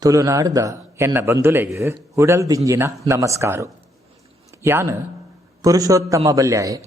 ತುಳುನಾಡ್ದ ಎನ್ನ ಬಂಧುಲೆಗ್ ಉಡಲ್ ದಿಂಜಿನ ನಮಸ್ಕಾರ. ಯಾನ್ ಪುರುಷೋತ್ತಮ ಬಲ್ಯಾಯ್.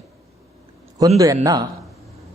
ಒಂದು ಎನ್ನ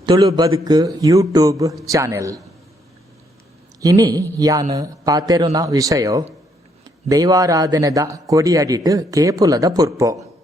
ತುಳು ಬದುಕು ಯೂಟ್ಯೂಬ್ ಚಾನೆಲ್. ಇನಿ ಯಾನ್ ಪಾತೆರುನ ವಿಷಯ ದೈವಾರಾಧನೆದ ಕೊಡಿಯಡಿಟ್ ಕೇಪುಲದ ಪುರ್ಪೋ.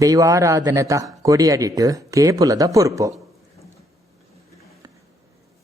ದೈವಾರಾಧನೆತ ಕೊಡಿಯಡಿಟ್ ಕೇಪುಲದ ಪುರ್ಪೋ.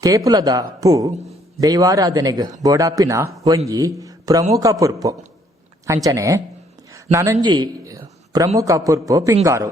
ಕೇಪುಲದ ಪೂ ದೈವಾರಾಧನೆಗ್ ಬೋಡಾಪಿನ ಒಂಜಿ ಪ್ರಮುಖ ಪುರ್ಪು. ಅಂಚನೆ, ನನಂಜಿ ಪ್ರಮುಖ ಪುರ್ಪು ಪಿಂಗಾರು.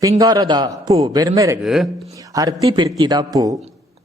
ಪಿಂಗಾರದ ಪೂ ಬೆರ್ಮೆರೆಗ್ ಅರ್ತಿ ಪಿರ್ತಿದ ಪೂ.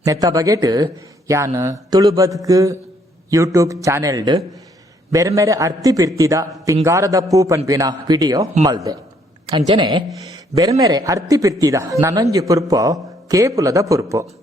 ನೆತ್ತ ಬಗೆಟ್ ಯಾನ್ ತುಳು ಬದುಕು ಯೂಟ್ಯೂಬ್ ಚಾನೆಲ್ಡ್ ಬೆರ್ಮೆರೆ ಅರ್ತಿ ಪಿರ್ತಿದ ಪಿಂಗಾರದ ಪೂ ಪನ್ಪಿನ ವಿಡಿಯೋ ಮಲ್ದೆ. ಅಂಚನೆ, ಬೆರ್ಮೆರೆ ಅರ್ತಿ ಪಿರ್ತಿದ ನನಂಜಿ ಪುರ್ಪು ಕೇಪುಲದ ಪುರ್ಪು.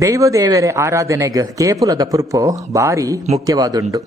ದೈವದೇವರ ಆರಾಧನೆಗೆ ಕೇಪುಲದ ಪುರ್ಪು ಬಾರಿ ಮುಖ್ಯವಾದುಂಡು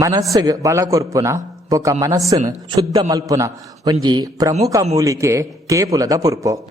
ಮನಸ್ಸಿಗೆ ಬಲ ಕೊರ್ಪುನ ಬೊಕ ಮನಸ್ಸನ್ನು ಶುದ್ಧ ಮಲ್ಪುನ ಒಂಜಿ ಪ್ರಮುಖ ಮೂಲಿಕೆ ಕೇಪುಲದ ಪುರ್ಪು.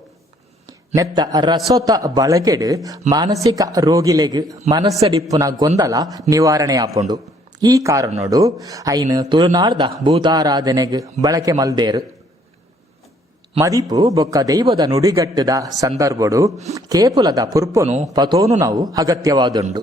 ನೆತ್ತ ರಸೋತ ಬಳಕೆಡು ಮಾನಸಿಕ ರೋಗಿಲೆಗೆ ಮನಸ್ಸಡಿಪ್ಪುನ ಗೊಂದಲ ನಿವಾರಣೆ ಆಪುಂಡು ಈ ಕಾರಣೋಡು ಐನು ತುಳುನಾಡ್ದ ಭೂತಾರಾಧನೆಗೆ ಬಳಕೆ ಮಲ್ದೇರು. ಮದಿಪು ಬೊಕ್ಕ ದೈವದ ನುಡಿಗಟ್ಟದ ಸಂದರ್ಭಡು ಕೇಪುಲದ ಪುರ್ಪನು ಪತೋನು ನಾವು ಅಗತ್ಯವಾದುಂಡು.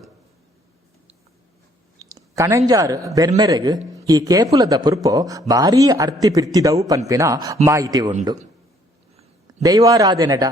ಕಣಂಜಾರ್ ಬೆರ್ಮೆರೆಗ್ ಈ ಕೇಪುಲದ ಪುರ್ಪು ಭಾರೀ ಅರ್ತಿ ಪಿರ್ತಿದವು ಪನ್ಪಿನ ಮಾಹಿತಿ ಉಂಡು. ದೈವಾರಾಧನೆಡ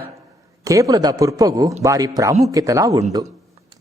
ಕೇಪುಲದ ಪುರ್ಪಗು ಭಾರಿ ಪ್ರಾಮುಖ್ಯತಲ ಉಂಡು.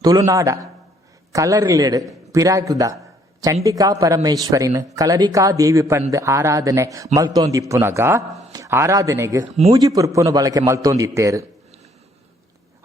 ತುಳುನಾಡ, ಕಲರ್ಲೆಡ್ ಪಿರಾಕ್ದ ಚಂಡಿಕಾ ಪರಮೇಶ್ವರಿನ್ ಕಲರಿಕಾ ದೇವಿ ಪಂದ್ ಆರಾಧನೆ ಮಲ್ತೊಂದಿಪ್ಪುನಗ ಆರಾಧನೆಗೆ ಮೂಜಿ ಪುರ್ಪುನು ಬಳಕೆ ಮಲ್ತೊಂದಿತ್ತೇರು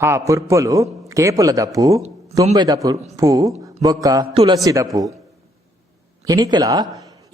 ಆ ಪುರ್ಪೊಲು ಕೇಪುಲದ ಪೂ, ತುಂಬೆದ ಪು ಬೊಕ್ಕ ತುಳಸಿದ ಪೂ. ಇನಿಕಲ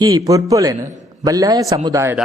ಈ ಪುರ್ಪೊಲೆನು ಬಲ್ಯಾಯ ಸಮುದಾಯದ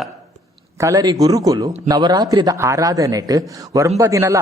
ಕಲರಿ ಗುರುಕುಲು ನವರಾತ್ರಿದ ಆರಾಧನೆಟ್ ಒರಂಬದಿನಲ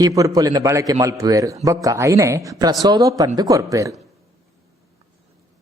ಈ ಪುರ್ಪುಲಿನ ಬಳಕೆ ಮಲ್ಪುವೆರು. ಬೊಕ್ಕ ಐನೆ ಪ್ರಸೋದೋ ಪಂದು ಕೊರ್ಪೇರು.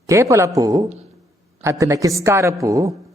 ಕೇಪಲ ಪೂ ಅತ್ತನ ಕಿಸ್ಕಾರ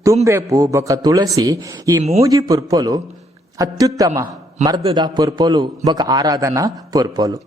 ತುಂಬೆ ಪೂ ಬೊಕ ತುಳಸಿ, ಈ ಮೂಜಿ ಪುರ್ಪೊಲು, ಅತ್ಯುತ್ತಮ ಮರ್ದದ ಪುರ್ಪೊಲು, ಬೊಕ ಆರಾಧನಾ ಪುರ್ಪೊಲು.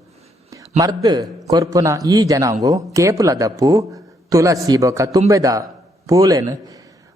ಮರ್ದ್ ಕೊರ್ಪುನ ಈ ಜನಾಂಗು ಕೇಪುಲದ ಪೂ, ತುಳಸಿ ಬೊಕ ತುಂಬೆದ ಪೂಲೆನ್,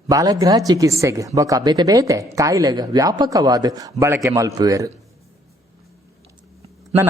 ಬಾಲಗ್ರಹ ಚಿಕಿತ್ಸೆಗೆ ಬೊಕ ಬೇತೆ ಬೇತೆ ಕಾಯಿಲೆಗೆ ವ್ಯಾಪಕವಾದ ಬಳಕೆ ಮಲ್ಪುವೆರು. ನನ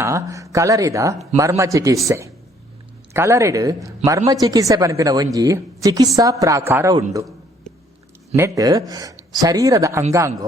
ಕಲರಿದ ಮರ್ಮ ಚಿಕಿತ್ಸೆ. ಕಲರಿಡ್ ಮರ್ಮ ಚಿಕಿತ್ಸೆ ಪನ್ಪಿನ ಒಂಜಿ ಚಿಕಿತ್ಸಾ ಪ್ರಾಕಾರ ಉಂಡು. ನೆಟ್ ಶರೀರದ ಅಂಗಾಂಗ,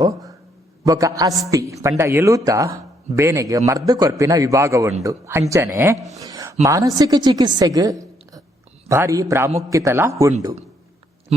ಬೊಕ ಅಸ್ಥಿ, ಪಂಡ ಎಲುತ, ಬೇನೆಗೆ ಮರ್ದಕೊರ್ಪಿನ ವಿಭಾಗ ಉಂಡು ಅಂಚನೆ, ಮಾನಸಿಕ ಚಿಕಿತ್ಸೆಗೆ ಭಾರಿ ಪ್ರಾಮುಖ್ಯತಲ ಉಂಡು.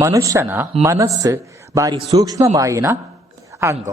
ಮನುಷ್ಯನ ಮನಸ್ಸು ಬಾರಿ ಸೂಕ್ಷ್ಮಮಾಯಿನ ಅಂಗ.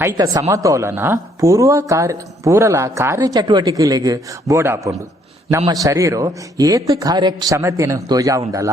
ಐತ ಸಮತೋಲನ, ಪೂರ್ವ ಕಾರ್ಯ, ಪೂರಲ ಕಾರ್ಯಚಟುವಟಿಕೆಗಳಿಗೆ ಬೋಡಾಪುಂಡು. ನಮ್ಮ ಶರೀರ ಏತ್ ಕಾರ್ಯಕ್ಷಮತೆಯನ್ನು ತೋಜಾ ಉಂಡಲ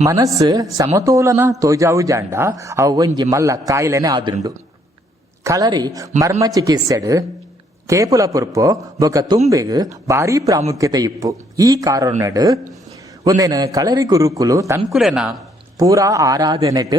ಮನಸ್ಸು ಸಮತೋಲನ ತೋಜಾವು ಜಾಂಡ, ಅವು ಒಂಜಿ ಮಲ್ಲ ಕಾಯಿಲೆನೆ ಆದುಂಡು ಕಲರಿ ಮರ್ಮ ಚಿಕಿತ್ಸೆಡ್ ಕೇಪುಲ ಪುರ್ಪು, ಬೊಕ ತುಂಬೆಗ್ ಭಾರಿ ಪ್ರಾಮುಖ್ಯತೆ ಇಪ್ಪು. ಈ ಕಾರಣಡ್ ಒಂದೇನು ಕಳರಿ ಗುರುಕುಲು ತನ್ಕುಲೆನ ಪೂರಾ ಆರಾಧನೆಟ್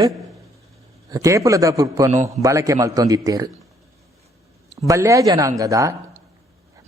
ಕೇಪುಲದ ಪುರ್ಪನು ಬಳಕೆ ಮಲ್ತೊಂದಿತ್ತೇರು. ಬಲ್ಯ ಜನಾಂಗದ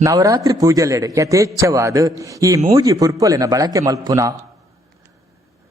ನವರಾತ್ರಿ ಪೂಜೆಲೆಡ್ ಯಥೇಚ್ಛವಾದ ಈ ಮೂಜಿ ಪುರ್ಪೊಲೆನ ಬಳಕೆ ಮಲ್ಪುನ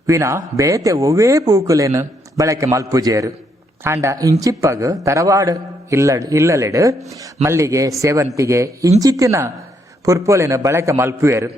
ವಿನ ಬೇತೆ ಒವೇ ಪೂಕುಲೆನ್ ಬಳಕೆ ಮಲ್ಪುಜೇರು ಆಂಡ ಇಂಚಿಪ್ಪಗ್ ತರವಾಡ್ ಇಲ್ಲ ಇಲ್ಲಲೆಡ್ ಮಲ್ಲಿಗೆ, ಸೇವಂತಿಗೆ, ಇಂಚಿತ್ತಿನ ಪುರ್ಪೊಲೆನ ಬಳಕೆ ಮಲ್ಪುವೆರು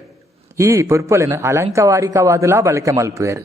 ಈ ಪುರ್ಪೊಲೆನ ಅಲಂಕವಾರಿಕವಾದಲಾ ಬಳಕೆ ಮಲ್ಪುವೆರು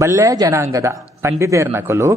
ಬಲ್ಲೆ ಜನಾಂಗದ ಪಂಡಿತೇರ್ನಕಲು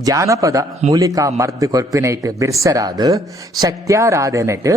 ಜಾನಪದ ಮೂಲಿಕಾ ಮರ್ದ್ ಕೊರ್ಪಿನೈಟ್ ಬಿರ್ಸರಾದ್ ಶಕ್ತ್ಯಾರಾಧನೆಟ್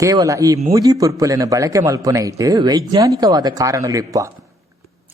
ಕೇವಲ ಈ ಮೂಜಿ ಪುರ್ಪುಲೆನ ಬಳಕೆ ಮಲ್ಪುನೈಟ್ ವೈಜ್ಞಾನಿಕವಾದ ಕಾರಣಲಿಪ್ಪ.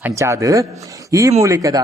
ಅಂಚಾದ್ ಈ ಮೂಲಿಕದ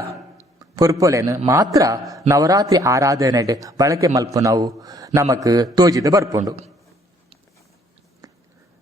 ಪುರ್ಪೊಲೆನ್ ಮಾತ್ರ ನವರಾತ್ರಿ ಆರಾಧನೆಡ್ ಬಳಕೆ ಮಲ್ಪುನವು. ನಮಕ್ ತೋಜಿದ ಬರ್ಪುಂಡು.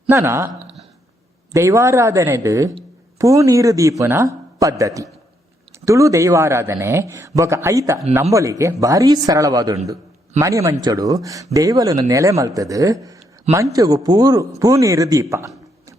ನನ ದೈವಾರಾಧನೆಡ್ ಪೂ ನೀರು ದೀಪನ ಪದ್ಧತಿ. ತುಳು ದೈವಾರಾಧನೆ ಬೊಕ ಐತ ನಂಬಲಿಗೆ ಭಾರಿ ಸರಳವಾದುಂಡು. ಮನೆ ಮಂಚಡು ದೇವಲನ್ನು ನೆಲೆ ಮಲ್ತದು ಮಂಚಗು ಪೂರು ಪೂ ನೀರು ದೀಪ.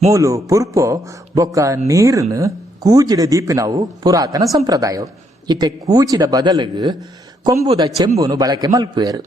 ಮೂಲು ಪುರ್ಪೋ ಬೊಕ್ಕ ನೀರನ್ನು ಕೂಜಿಡ ದೀಪಿನವು ಪುರಾತನ ಸಂಪ್ರದಾಯ. ಇತ್ತೆ ಕೂಚಿದ ಬದಲಿಗೆ ಕೊಂಬುದ ಚೆಂಬುನು ಬಳಕೆ ಮಲ್ಪುವೆರು.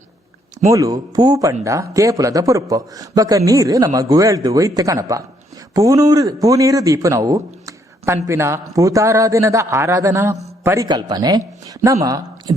ಮೂಲು ಪೂ ಪಂಡ ಕೇಪುಲದ ಪುರುಪು, ಬಕ ನೀರು ನಮ್ಮ ಗುವೇಳ್ದು ವೈತ್ಯ ಕಣಪ. ಪೂನೂರು ಪೂನೀರು ದೀಪನವು ಪನ್ಪಿನ ಪೂತಾರಾಧನದ ಆರಾಧನಾ ಪರಿಕಲ್ಪನೆ, ನಮ್ಮ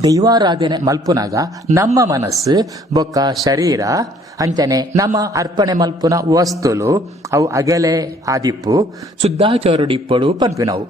ದೈವಾರಾಧನೆ ಮಲ್ಪುನಾಗ ನಮ್ಮ ಮನಸ್ಸು ಬೊಕ್ಕ ಶರೀರ ಅಂಚನೆ ನಮ್ಮ ಅರ್ಪಣೆ ಮಲ್ಪುನ ವಸ್ತುಲು, ಅವು ಅಗಲೆ ಆದಿಪ್ಪು, ಶುದ್ಧಾಚಾರುಡಿಪ್ಪಳು ಪಂಪಿನವು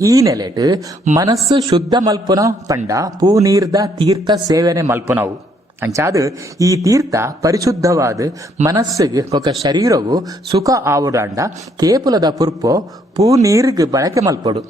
ಈ ನೆಲೆಟ್ ಮನಸ್ಸು ಶುದ್ಧ ಮಲ್ಪುನ ಪಂಡ ಪೂನೀರ್ದ ತೀರ್ಥ ಸೇವನೆ ಮಲ್ಪುನವು. ಅಂಚಾದ ಈ ತೀರ್ಥ ಪರಿಶುದ್ಧವಾದ ಮನಸ್ಸಿಗೆ ಒಕ ಶರೀರವು ಸುಖ ಆವುಡಾಂಡ, ಕೇಪುಲದ ಪುರ್ಪೋ ಪೂ ನೀರ್ಗ್ ಬಳಕೆ ಮಲ್ಪಡು.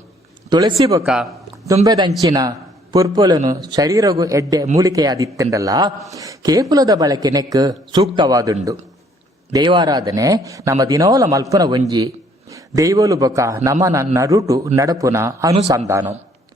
ತುಳಸಿ ಬೊಕ, ತುಂಬೆದಂಚಿನ ಪುರ್ಪೊలను ಶರೀರಗು ಎಡ್ಡೆ ಮೂಲಿಕೆಯಾದಿತ್ತೆಂಡಲ್ಲ ಕೇಪುಲದ ಬಳಕೆ ನೆಕ್ಕು ಸೂಕ್ತವಾದುಂಡು. ದೈವಾರಾಧನೆ ನಮ್ಮ ದಿನೋಲ ಮಲ್ಪುನ ಒಂಜಿ ದೈವಲು ಬೊಕ್ಕ ನಮನ ನರುಟು ನಡಪುನ ಅನುಸಂಧಾನ.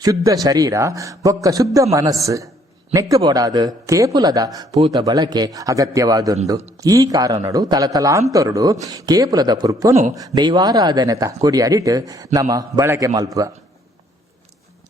ಶುದ್ಧ ಶರೀರ, ಬೊಕ್ಕ ಶುದ್ಧ ಮನಸ್ಸು ನೆಕ್ಕಬೋಡಾದ ಕೇಪುಲದ ಪೂತ ಬಳಕೆ ಅಗತ್ಯವಾದುಂಡು. ಈ ಕಾರಣಡು ತಲತಲಾಂತರುಡು ಕೇಪುಲದ ಪುರ್ಪನು ದೈವಾರಾಧನೆತ ಅಡಿಟ್ ನಮ್ಮ ಬಳಕೆ ಮಲ್ಪುವ.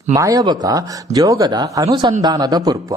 ಮಾಯವಕ ಜೋಗದ ಅನುಸಂಧಾನದ ಪುರ್ಪ.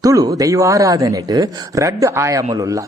ತುಳು ದೈವಾರಾಧನೆಟ್ ರಡ್ಡ್ ಆಯಾಮಲುಲ್ಲ.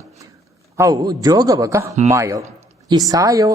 ಅವು ಜೋಗವಕ ಮಾಯೋ. ಈ ಸಾಯೋ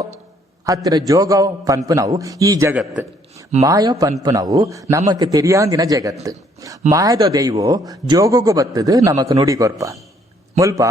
ಅತ್ರ ಜೋಗ ಪನ್ಪುನವು ಈ ಜಗತ್. ಮಾಯ ಪನ್ಪುನವು ನಮಕ್ ತೆರಿಯಾಂದಿನ ಜಗತ್. ಮಾಯದ ದೈವೋ ಜೋಗಗು ಬತ್ತದು ನಮಕ್ ನುಡಿಗೊರ್ಪ. ಮುಲ್ಪ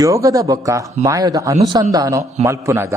ಜೋಗದ ಬೊಕ್ಕ ಮಾಯದ ಅನುಸಂಧಾನ ಮಲ್ಪುನಗ,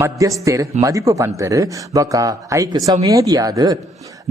ಮಧ್ಯಸ್ಥೆರ್ ಮದಿಪು ಪನ್ಪೆರ್, ಬೊಕ್ಕ ಐಕ್ ಸಮೇದಿಯಾದ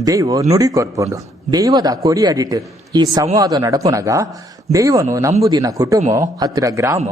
ದೈವ ನುಡಿ ಕೊರ್ಪುಂಡು. ದೈವದ ಕೊಡಿ ಅಡಿಟ್ ಈ ಸಂವಾದ ನಡಪುನಗ, ದೈವನು ನಂಬುದಿನ ಕುಟುಂಬ ಹತ್ತಿರ ಗ್ರಾಮ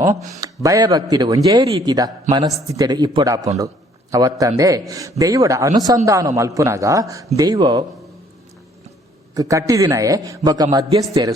ಭಯಭಕ್ತಿಡು ಒಂದೇ ರೀತಿದ ಮನಸ್ಥಿತಿಡು ಇಪ್ಪುಡಾಪುಂಡು. ಅವತ್ತಂದೆ ದೈವಡ ಅನುಸಂಧಾನ ಮಲ್ಪುನಗ, ದೈವ ಕಟ್ಟಿದಿನಯೇ, ಬೊಕ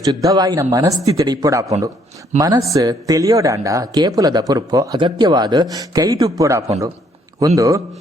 ಶುದ್ಧವಾಗಿ ನಮ್ಮ ಮನಸ್ಥಿತಿಯಲ್ಲಿ ಇಪ್ಪುಡಾಪುಂಡು ಮನಸ್ಸು ತಿಳಿಯೋಡಾಂಡ ಕೇಪುಲದ ಪುರುಪು ಅಗತ್ಯವಾದ ಕೈಟುಪ್ಪೊಡಾಪುಂಡು ಒಂದು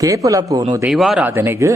ಕೇಪುಲ ಪೂನು ದೈವಾರಾಧನೆಗೆ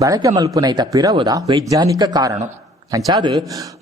ಬಳಕೆ ಮಲ್ಪುನೈತ ಪಿರವುದ ವೈಜ್ಞಾನಿಕ ಕಾರಣ. ಅಂಚಾದ,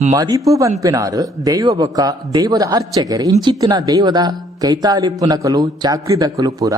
ಮದಿಪು ಬಂಪಿನಾರು ದೈವ ಬೊಕ್ಕ ದೈವದ ಅರ್ಚಕರು ಇಂಚಿತ್ತಿನ ದೈವದ ಕೈತಾಲಿಪ್ಪುನಕಲು ಚಾಕ್ರಿದಕಲು ಪುರ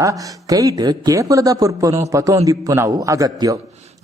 ಕೈಟ್ ಕೇಪುಲದ ಪುರ್ಪನು ಪತೋಂದಿಪ್ಪುನವು ಅಗತ್ಯ.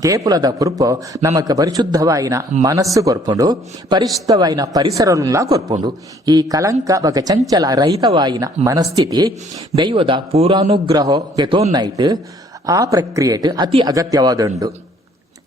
ಕೇಪುಲದ ಪುರ್ಪು ನಮಕ್ ಪರಿಶುದ್ಧವಾಯಿನ ಮನಸ್ಸು ಕೊರ್ಪುಂಡು, ಪರಿಶುದ್ಧವಾಯಿನ ಪರಿಸರಲುಲ್ಲ ಕೊರ್ಪುಂಡು. ಈ ಕಲಂಕ ಬಗ ಚಂಚಲ ರಹಿತವಾಯಿನ ಮನಸ್ಥಿತಿ ದೈವದ ಪೂರಾನುಗ್ರಹ ಗೆತೋನ್ನೈಟ್ ಆ ಪ್ರಕ್ರಿಯೆಟ್ ಅತಿ ಅಗತ್ಯವಾದುಂಡು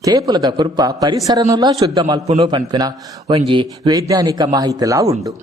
ಕೇಪುಲದ ಪುರ್ಪ ಪರಿಸರನುಲ್ಲ ಶುದ್ಧ ಮಲ್ಪುಂಡು ಪಂಪಿನ ಒಂಜಿ ವೈಜ್ಞಾನಿಕ ಮಾಹಿತಿಲ ಉಂಡು.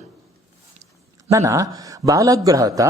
ನನ್ನ ಬಾಲಗ್ರಹತ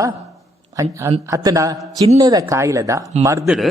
ಅತ್ತನ ಚಿನ್ನದ ಕಾಯಿಲದ ಮರ್ದಡು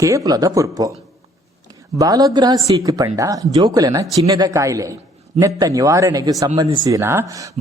ಕೇಪುಲದ ಪುರ್ಪು ಬಾಲಗ್ರಹ ಸೀಕ್ ಪಂಡ ಜೋಕುಲನ ಚಿನ್ನದ ಕಾಯಿಲೆ. ನೆತ್ತ ನಿವಾರಣೆಗೆ ಸಂಬಂಧಿಸಿದ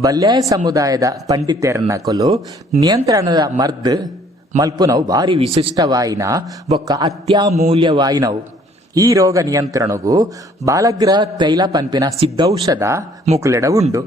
ಬಲ್ಯಾಯ ಸಮುದಾಯದ ಪಂಡಿತರನ್ನ ಕೊಲು ನಿಯಂತ್ರಣದ ಮರ್ದ್ ಮಲ್ಪುನವು ಭಾರಿ ವಿಶಿಷ್ಟವಾಯಿನ ಬೊಕ್ಕ ಅತ್ಯಮೂಲ್ಯವಾಯಿನವು ಈ ರೋಗ ನಿಯಂತ್ರಣಗೂ ಬಾಲಗ್ರಹ ತೈಲ ಪಂಪಿನ ಸಿದ್ಧೌಷಧ ಮುಕುಲೆಡ ಉಂಡು.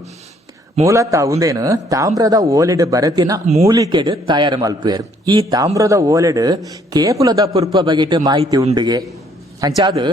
ಮೂಲತಃ ಉಂದೇನು ತಾಮ್ರದ ಓಲೆಡ್ ಬರತಿನ ಮೂಲಿಕೆಡ್ ತಯಾರು ಮಲ್ಪುವೆರು. ಈ ತಾಮ್ರದ ಓಲೆಡ್ ಕೇಪುಲದ ಪುರ್ಪ ಬಗೆಟ್ ಮಾಹಿತಿ ಉಂಡುಗೆ. ಅಂಚಾದು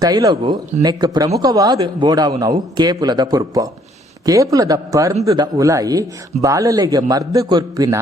ತೈಲಗು, ನೆಕ್ಕ ಪ್ರಮುಖವಾದ ಬೋಡಾವು ನಾವು ಕೇಪುಲದ ಪುರ್ಪ. ಕೇಪುಲದ ಪರ್ಂದದ ಉಲಾಯಿ, ಬಾಲಲೆಗೆ ಮರ್ದ ಕೊರ್ಪಿನ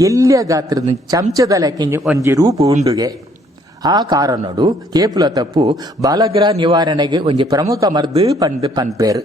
ಎಲ್ಲಿಯ ಗಾತ್ರದ ಚಮಚದ ಲೆಕ್ಕಿಂಜ ಒಂಜಿ ರೂಪು ಉಂಡುಗೆ. ಆ ಕಾರಣಡು ಕೇಪುಲ ತಪ್ಪು ಬಾಲಗ್ರಹ ನಿವಾರಣೆಗೆ ಒಂಜಿ ಪ್ರಮುಖ ಮರ್ದು ಪಂದ್ ಪನ್ಪೇರು.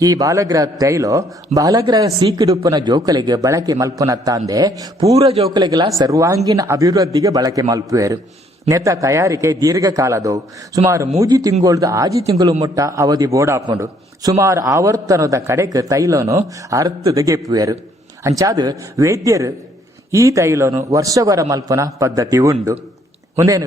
ಈ ಬಾಲಗ್ರಹ ತೈಲ ಬಾಲಗ್ರಹ ಸೀಕಿಡುಪ್ಪನ ಜೋಕಲಿಗೆ ಬಳಕೆ ಮಲ್ಪುನ ತಾಂದೆ ಪೂರ ಜೋಕಲಿಗಳ ಸರ್ವಾಂಗೀಣ ಅಭಿವೃದ್ಧಿಗೆ ಬಳಕೆ ಮಲ್ಪುವೆರು. ನೆತ್ತ ತಯಾರಿಕೆ ದೀರ್ಘಕಾಲದು ಸುಮಾರು ಮೂಜಿ ತಿಂಗಳದ ಆಜಿ ತಿಂಗಳು ಮುಟ್ಟ ಅವಧಿ ಬೋಡಾಪುಂಡು ಸುಮಾರು ಆವರ್ತನದ ಕಡೆಗೆ ತೈಲನು ಅರ್ಥದ ಗೆಪ್ಪುವೆರು. ಅಂಚಾದ ವೈದ್ಯರು ಈ ತೈಲನು ವರ್ಷಗೊರ ಮಲ್ಪನ ಪದ್ಧತಿ ಉಂಡು. ಒಂದೇನು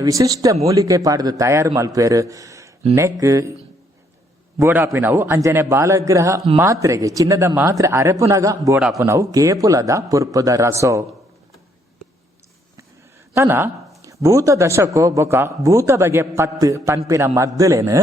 ವಿಶಿಷ್ಟ ಮೂಲಿಕೆ ಪಾಡದ ತಯಾರು ಮಲ್ಪೇರು. ನೆಕ್ ಬೋಡಾಪಿನವು ಅಂಜನೆ ಬಾಲಗ್ರಹ ಮಾತ್ರೆಗೆ ಚಿನ್ನದ ಮಾತ್ರೆ ಅರೆಪುನಗ ಬೋಡಾಪುನವು ಕೇಪುಲದ ಪುರ್ಪದ ರಸೋ. ತನ ಭೂತ ದಶಕೋ ಬೊಕ ಭೂತ ಬಗೆ பத்து ಪನ್ಪಿನ ಮದ್ದಲೇನು,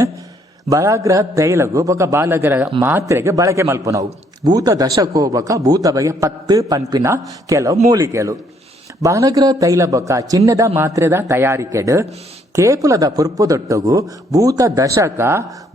ಬಲಗ್ರಹ ತೈಲಗು ಬೊಕ ಬಾಲಗ್ರಹ ಮಾತ್ರೆಗೆ ಬಳಕೆ ಮಲ್ಪನವು. ಭೂತ ದಶಕೋ ಬೊಕ ಭೂತ ಬಗೆ ಪತ್ತು ಪಂಪಿನ ಕೆಲವು ಮೂಲಿಕೆಲು. ಬಾಲಗ್ರಹ ತೈಲ ಬೊಕ ಚಿನ್ನದ ಮಾತ್ರೆದ ತಯಾರಿಕೆಡ್, ಕೇಪುಲದ ಪುರ್ಪುದೊಟ್ಟುಗು ಭೂತ ದಶಕ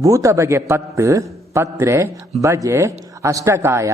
ಭೂತ ಬಗೆ ಪತ್ತು ಪತ್ರೆ ಬಜೆ ಅಷ್ಟಕಾಯ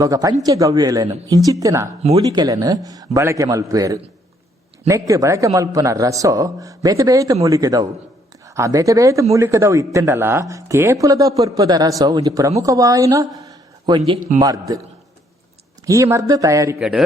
ಬೊಕ ಪಂಚಗವ್ಯಲೆನು, ಇಂಚಿತ್ತಿನ ಮೂಲಿಕೆಲೇನು ಬಳಕೆ ಮಲ್ಪೇರು ನೆಕ್ ಬಳಕೆ ಮಲ್ಪನ ರಸೋ ಬೇತೆ ಬೇತೆ ಮೂಲಿಕೆದವು. ಆ ಬೇತೆ ಬೇತೆ ಮೂಲಿಕೆದವು ಇತ್ತಂಡಲ ಕೇಪುಲದ ಪುರ್ಪದ ರಸ ಒಂಜಿ ಪ್ರಮುಖವಾಯಿನ ಒಂಜಿ ಮರ್ದ್. ಈ ಮರ್ದ್ ತಯಾರಿಕೆಡ್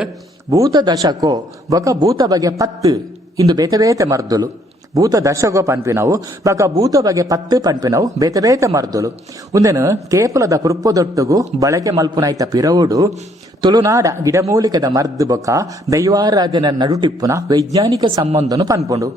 ಭೂತ ದಶಕೋ ಬೊಕ ಭೂತ ಬಗೆ ಪತ್ತು ಇಂದು ಬೇತೆ ಬೇತೆ ಮರ್ದುಲು. ಭೂತ ದಶಕೋ ಪನ್ಪಿನವು ಬಕ ಭೂತ ಬಗೆ ಪತ್ತು ಪನ್ಪಿನವು ಬೇತೆ ಬೇತೆ ಮರ್ದುಲು. ಉಂದೆನು ಕೇಪುಲದ ಪುರ್ಪದೊಟ್ಟುಗು ಬಳಕೆ ಮಲ್ಪುನಾಯ್ತ ಪಿರವುಡು ತುಳುನಾಡ ಗಿಡಮೂಲಿಕದ ಮರ್ದು ಬೊಕ ದೈವಾರಾಧನ ನಡುಟಿಪ್ಪುನ ವೈಜ್ಞಾನಿಕ ಸಂಬಂಧನು ಪನ್ಪುಂಡು.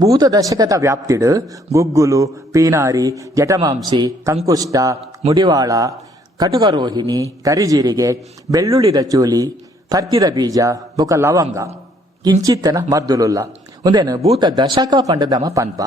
ಭೂತ ದಶಕದ ವ್ಯಾಪ್ತಿಡು ಗುಗ್ಗುಲು, ಪೀನಾರಿ ಜಟಮಾಂಸಿ ಕಂಕುಷ್ಟ, ಮುಡಿವಾಳ, ಕಟುಕರೋಹಿಣಿ, ಕರಿಜೀರಿಗೆ, ಬೆಳ್ಳುಳ್ಳಿದ ಚೂಲಿ, ಪರ್ತಿದ ಬೀಜ ಬೊಕ ಲವಂಗ. ಕಿಂಚಿತ್ತನ ಮದ್ದುಲುಲ್ಲ ಒಂದೇನು ಭೂತ ದಶಕ ಪಂಡದಮ ಪನ್ಪ.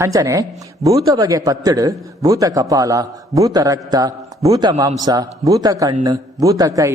ಅಂಚನೆ ಭೂತ ಬಗೆ ಪತ್ತಡು ಭೂತ ಕಪಾಲ, ಭೂತ ರಕ್ತ ಭೂತ ಮಾಂಸ, ಭೂತ ಕಣ್ಣು, ಭೂತ ಕೈ,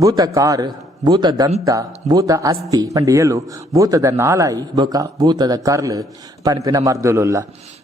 ಭೂತ ಕಾರ್, ಭೂತ ದಂತ, ಭೂತ ಅಸ್ಥಿ, ಪಂಡ ಎಲು, ಭೂತದ ನಾಲಾಯಿ, ಬೊಕ, ಭೂತದ ಕರ್ಲ್, ಪನ್ಪಿನ ಮರ್ದುಲುಲ್ಲ.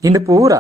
ಇಂದು ಪೂರ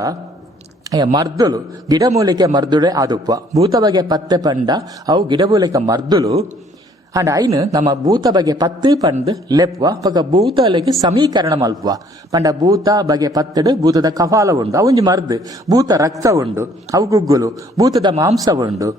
ಮರ್ದುಲು, ಗಿಡಮೂಲಿಕೆ ಮರ್ದುಡೆ ಆದುಪ್ಪ. ಭೂತ ಬಗೆ ಪತ್ತೆ ಪಂಡ, ಅವು ಗಿಡಮೂಲಿಕೆ ಮರ್ದುಲು ಅಂಡ್ ಐನ್ ನಮ್ಮ ಭೂತ ಬಗೆ ಪತ್ತು ಪಂಡ್ ಲೆಪ್ವ ಪಗ ಭೂತಲೆಗೆ ಸಮೀಕರಣ ಮಲ್ಪುವ ಪಂಡ ಭೂತ ಬಗೆ ಪತ್ತಡು ಭೂತದ ಕಫಾಲ ಉಂಡು ಅವಂಜಿ ಮರ್ದು ಭೂತ ರಕ್ತ ಉಂಡು ಅವು ಗುಗ್ಗುಲು ಭೂತದ ಮಾಂಸ ಉಂಡು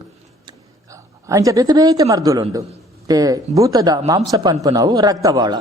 ಅಂಚ ಬೇತೆ ಬೇತೆ ಮರ್ದುಲುಂಡು ತೇ ಭೂತದ ಮಾಂಸ ಪನ್ಪುನವು ರಕ್ತವಾಳ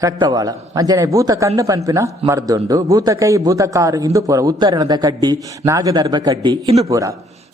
ರಕ್ತವಾಳ ಅಂಚನೆ ಭೂತ ಕಣ್ಣು ಪನ್ಪಿನ ಮರ್ದುಂಡು ಭೂತ ಕೈ ಭೂತ ಕಾರು ಇಂದು ಪೂರ ಉತ್ತರಣದ ಕಡ್ಡಿ ನಾಗದರ್ಭ ಕಡ್ಡಿ ಇಂದು ಪೂರ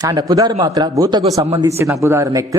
ಆಂಡ ಪುದಾರ್ ಮಾತ್ರ ಭೂತಗೂ ಸಂಬಂಧಿಸಿದ ಪುದಾರ್ ನೆಕ್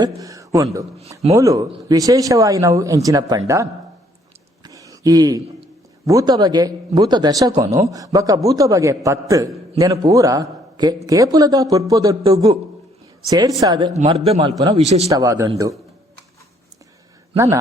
ಉಂಡು. ಮೂಲು ವಿಶೇಷವಾಗಿ ನಾವು ಎಂಚಿನ ಪಂಡ, ಈ ಭೂತ ಬಗೆ ಭೂತ ದಶಕನು, ಬಕ ಭೂತ ಬಗೆ ಪತ್ ನೆನು ಪೂರ ಕೆ- ಕೇಪುಲದ ಪುರ್ಪದೊಟ್ಟುಗು ಸೇರ್ಸಾದ ಮರ್ದ ಮಲ್ಪುನ ವಿಶಿಷ್ಟವಾದಂಡು ನನ್ನ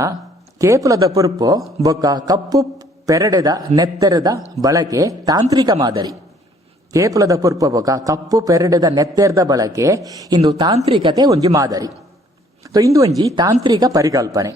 ಕೇಪುಲದ ಪುರ್ಪು ಬೊಕ್ಕ ಕಪ್ಪು ಪೆರಡೆದ ನೆತ್ತರದ ಬಳಕೆ ತಾಂತ್ರಿಕ ಮಾದರಿ. ಕೇಪುಲದ ಪುರ್ಪಭೋಗ ಕಪ್ಪು ಪೆರಡೆದ ನೆತ್ತೆರ್ದ ಬಳಕೆ, ಇಂದು ತಾಂತ್ರಿಕತೆ ಒಂಜಿ ಮಾದರಿ. ಇಂದು ಒಂಜಿ ತಾಂತ್ರಿಕ ಪರಿಕಲ್ಪನೆ.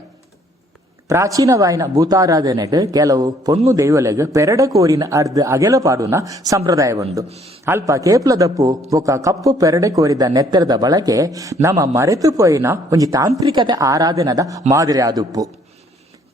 ಪ್ರಾಚೀನವಾಯಿನ ಭೂತಾರಾಧನೆಡ್ ಕೆಲವು ಪೊನ್ನು ದೈವಲೆಗ್ ಪೆರಡ ಕೋರಿನ ಅರ್ಧ ಅಗೆಲ ಪಾಡುನ ಸಂಪ್ರದಾಯ ಉಂಡು ಅಲ್ಪ ಕೇಪ್ಲದಪ್ಪು ಬೊಕ ಕಪ್ಪು ಪೆರಡೆ ಕೋರಿದ ನೆತ್ತರದ ಬಳಕೆ, ನಮ್ಮ ಮರೆತು ಪೋಯಿನ ಒಂಜಿ ತಾಂತ್ರಿಕತೆ ಆರಾಧನದ ಮಾದರಿ ಆದುಪ್ಪು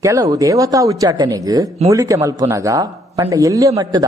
ಕೆಲವು ದೇವತಾ ಉಚ್ಚಾಟನೆಗೆ, ಮೂಲಿಕೆ ಮಲ್ಪುನಗ, ಪಂಡ ಎಲ್ಲೇ ಮಟ್ಟದ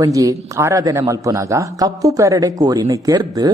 ಒಂಜಿ ಆರಾಧನೆ ಮಲ್ಪುನಾಗ ಕಪ್ಪು ಪೆರಡೆ ಕೋರಿನ ಕೆರ್ದು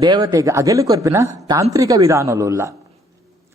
ದೇವತೆಗೆ ಅಗಲು ಕೊರ್ಪಿನ ತಾಂತ್ರಿಕ ವಿಧಾನಲುಲ್ಲ.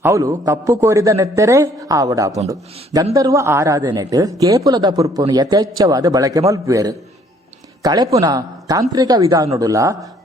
ಅವಳು ಕಪ್ಪು ಕೋರಿದ ನೆತ್ತರೆ ಆವಡಾಪುಂಡು. ಗಂಧರ್ವ ಆರಾಧನೆಟ್ ಕೇಪುಲದ ಪುರ್ಪುನು ಯಥೇಚ್ಛವಾದ ಬಳಕೆ ಮಲ್ಪುವೆರು. ಕಳೆಪುನ ತಾಂತ್ರಿಕ ವಿಧಾನಡುಲ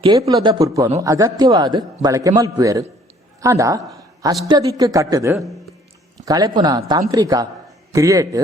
ಕೇಪುಲದ ಪುರ್ಪನು ಅಗತ್ಯವಾದ ಬಳಕೆ ಮಲ್ಪುವೆರು. ಅಂಡ ಅಷ್ಟದಿಕ್ಕು ಕಟ್ಟದು ಕಳೆಪುನ ತಾಂತ್ರಿಕ ಕ್ರಿಯೇಟ್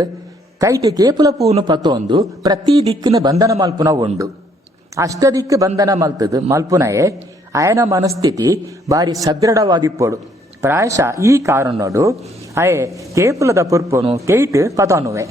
ಕೈಟ್ ಕೇಪುಲ ಪೂನು ಪತೊಂದು ಪ್ರತಿ ದಿಕ್ಕಿನ ಬಂಧನ ಮಲ್ಪುನ ಉಂಡು. ಅಷ್ಟದಿಕ್ಕು ಬಂಧನ ಮಲ್ತದು, ಮಲ್ಪುನಯೇ, ಅಯನ ಮನಸ್ಥಿತಿ ಬಾರಿ ಸದೃಢವಾದಿಪ್ಪೊಡು ಪ್ರಾಯಶ ಈ ಕಾರಣಡು ಅಯೆ ಕೇಪುಲದ ಪುರ್ಪುನು ಕೇಟ್ ಪತನುವೆ.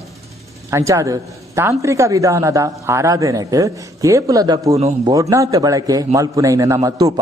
ಅಂಚಾದು ತಾಂತ್ರಿಕ ವಿಧಾನದ ಆರಾಧನೆಟ್ ಕೇಪುಲದ ಪೂನು ಬೋಡ್ನಾತ್ ಬಳಕೆ ಮಲ್ಪುನೈನ ನಮ್ಮ ತೂಪ.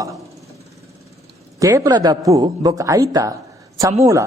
ಕೇಪುಲದ ಪೂ ಬೊಕ್ ಐತ ಸಮೂಲ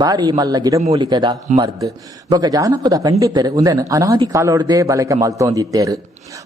ಬಾರಿ ಮಲ್ಲ ಗಿಡಮೂಲಿಕದ ಮರ್ದ್. ಬೊಕ ಜಾನಪದ ಪಂಡಿತರು ಉಂದೆನ್ ಅನಾದಿ ಕಾಲೋಡ್ದೇ ಬಳಕೆ ಮಲ್ತೊಂದಿತ್ತೇರು.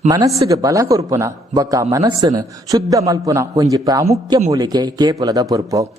ಮನಸ್ಸಿಗೆ ಬಲ ಕೊರ್ಪುನ, ಬೊಕ ಮನಸ್ಸನ್ನು ಶುದ್ಧ ಮಲ್ಪುನ ಒಂಜಿ ಪ್ರಾಮುಖ್ಯ ಮೂಲಿಕೆ ಕೇಪುಲದ ಪುರ್ಪು.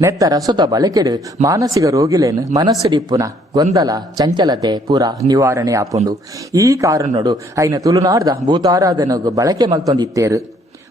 ನೆತ್ತ ರಸದ ಬಳಕೆಡು ಮಾನಸಿಕ ರೋಗಿಲೇನು ಮನಸ್ಸಿಡಿಪ್ಪುನ ಗೊಂದಲ, ಚಂಚಲತೆ ಪೂರ ನಿವಾರಣೆ ಆಪುಂಡು. ಈ ಕಾರಣಡು ಐನ ತುಳುನಾಡ್ದ ಭೂತಾರಾಧನೆಗೂ ಬಳಕೆ ಮಲ್ತೊಂದಿತ್ತೇರು.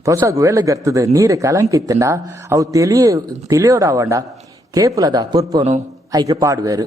ಹೊಸ ಗುವೆಲಗರ್ತದ ನೀರು ಕಲಂಕಿತ್ತಂಡ, ಅವು ತಿಳಿಯ ತಿಳಿಯೋಡಾವಂಡ ಕೇಪುಲದ ಪುರ್ಪನು ಐಕೆ ಪಾಡುವೆರು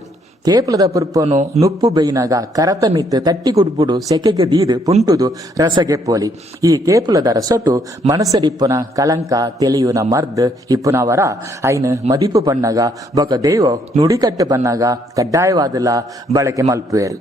ಕೇಪುಲದ ಪುರ್ಪನು ನುಪ್ಪು ಬೇಯಿನಾಗ ಕರತ ಮಿತ್ತು ತಟ್ಟಿ ಕುಡ್ಬುಡು ಸೆಕೆಗೆ ದೀದು ಪುಂಟುದು ರಸಗೆ ಪೋಲಿ. ಈ ಕೇಪುಲದ ರಸೊಟ್ಟು ಮನಸ್ಸರಿಪ್ಪನ ಕಳಂಕ ತೆಲಿಯುನ ಮರ್ದ್ ಇಪ್ಪುನವರ ಐನ್ ಮದಿಪು ಬಣ್ಣಗ ಬೊಕ ದೈವ ನುಡಿಕಟ್ಟು ಬಣ್ಣಗ ಕಡ್ಡಾಯವಾದಲ ಬಳಕೆ ಮಲ್ಪುವೆರು.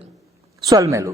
ಸೊಲ್ಮೆಲು.